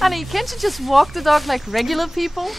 Honey, can't you just walk the dog like regular people?